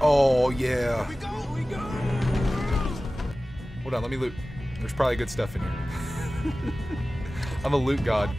Oh, yeah. We go, we go. Hold on, let me loot. There's probably good stuff in here. I'm a loot god.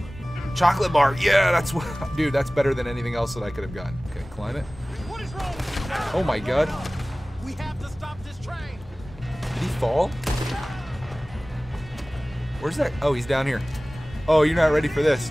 Chocolate bar. Yeah, that's what. Dude, that's better than anything else that I could have gotten. Okay, climb it. What is wrong with you? Oh my god. We have to stop this train. Did he fall? Where's that? Oh, he's down here. Oh, you're not ready for this.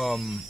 Um,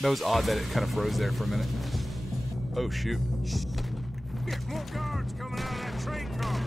that was odd that it kind of froze there for a minute. Oh shoot. More guards coming out of that train car.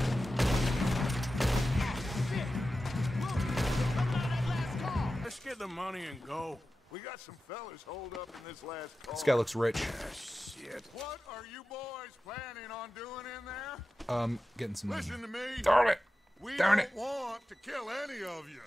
Let's get the money and go. We got some fellas holed up in this last car. This guy looks rich. Shit. What are you boys planning on doing in there? Um, getting some. Listen to me. Darn it! We Darn don't it. want to kill any of you.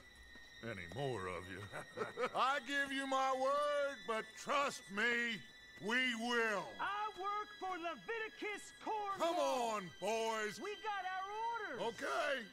Any more of you. I give you my word, but trust me, we will. I work for Leviticus Corps. Come on, boys. We got our orders. Okay.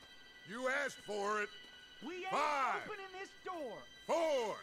You asked for it. We ain't Five. opening this door. Four,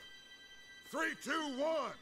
three, two, one.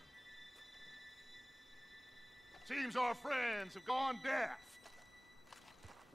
Seems our friends have gone deaf.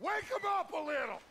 Wake them up a little.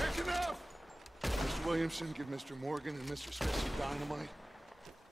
That's enough. Mr. Williamson, give Mr. Morgan and Mr. Smith some dynamite.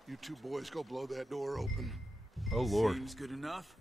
You two boys go blow that door open. Oh lord. Seems good enough.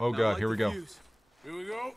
Oh I god, like here we go. views. Here we go.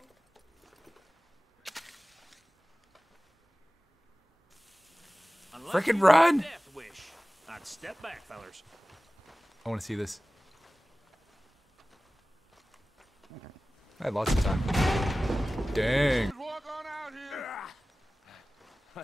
Unless Frickin' run! Death wish. I'd step back, fellers. I want to see this. I had lots of time. Dang. Walk on out here.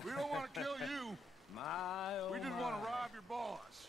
We don't want to kill you. My, oh We just want to rob your boss.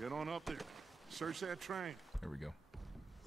Get on up there. Search that train. There we go.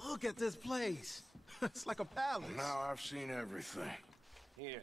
Look at this place. it's like a palace. Now I've seen everything. Here,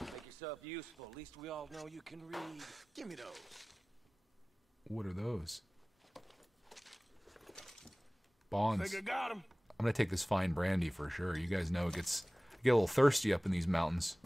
make yourself useful. At least we all know you can read. Give me those. What are those? Bonds. Think I got him. I'm gonna take this fine brandy for sure. You guys know it gets I get a little thirsty up in these mountains.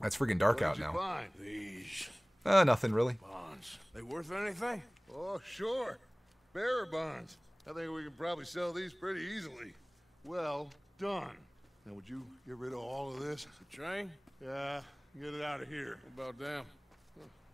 That's freaking dark out now. find? These Uh, nothing really. bonds. They worth anything? Oh, sure. Bearer bonds. I think we can probably sell these pretty easily. Well done. Now, would you get rid of all of this? The train? Yeah, get it out of here. What about them?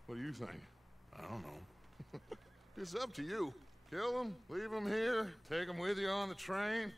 What do you think? I don't know. it's up to you. Kill them, leave them here, take them with you on the train.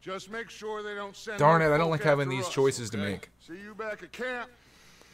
Just make sure they don't send. Darn it, I don't like having after these us, choices to make. See you back at camp.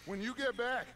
When you get back,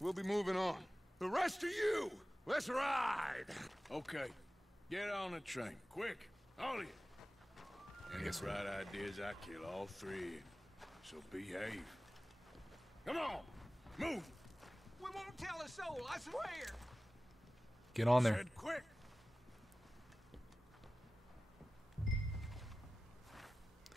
we'll be moving on. The rest of you, let's ride. Okay. Get on the train. Quick. All of you. Any guess so. bright ideas, I kill all three. So behave. Come on. Move. We won't tell a soul, I swear. Get on there. Said quick.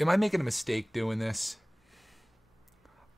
Am I making a mistake doing this?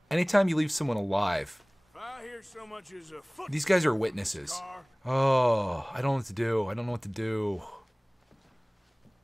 Anytime you leave someone alive, so these guys are witnesses. Oh, I don't know what to do. I don't know what to do.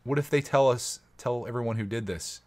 What if they tell us, tell everyone who did this?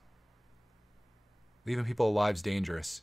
Leaving people alive's dangerous.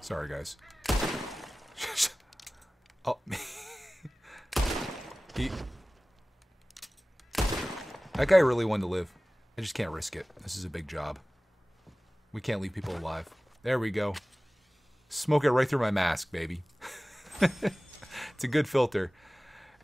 Sorry, guys. oh, he. That guy really wanted to live. I just can't risk it. This is a big job. We can't leave people alive. There we go. Smoke it right through my mask, baby. it's a good filter.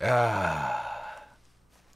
Ah.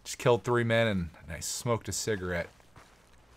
Just killed three men and, I smoked a cigarette.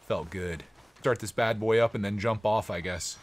Felt good. Start this bad boy up and then jump off, I guess.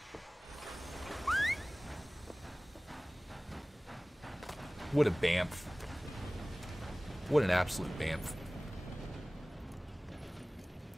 What a bamf. What an absolute bamf.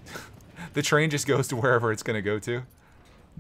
the train just goes to wherever it's going to go to.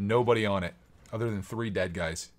Nobody on it, other than three dead guys.